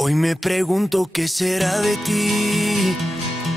Hoy me pregunto qué será de ti.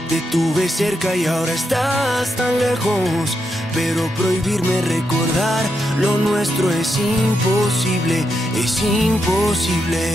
Te tuve cerca y ahora estás tan lejos. Pero prohibirme recordar lo nuestro es imposible, es imposible.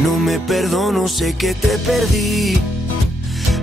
No me perdono, sé que te perdí.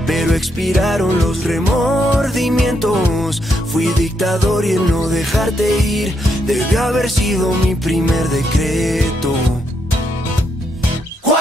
Pero expiraron los remordimientos. Fui dictador y el no dejarte ir debe haber sido mi primer decreto.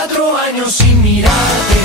Cuatro años sin mirarte,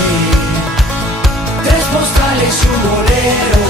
tres postales y un bolero.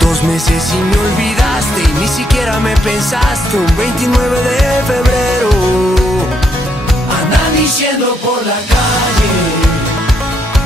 Dos meses y me olvidaste y ni siquiera me pensaste. Un 29 de febrero, andan diciendo por la calle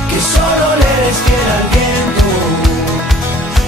que solo le eres fiel al viento.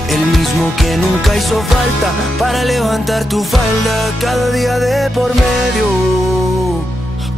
El mismo que nunca hizo falta para levantar tu falda cada día de por medio.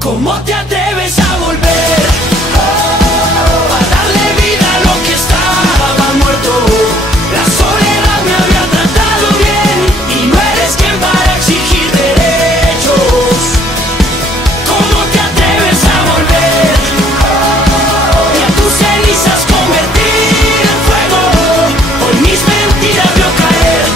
¿Cómo te atreves a volver?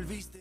volviste.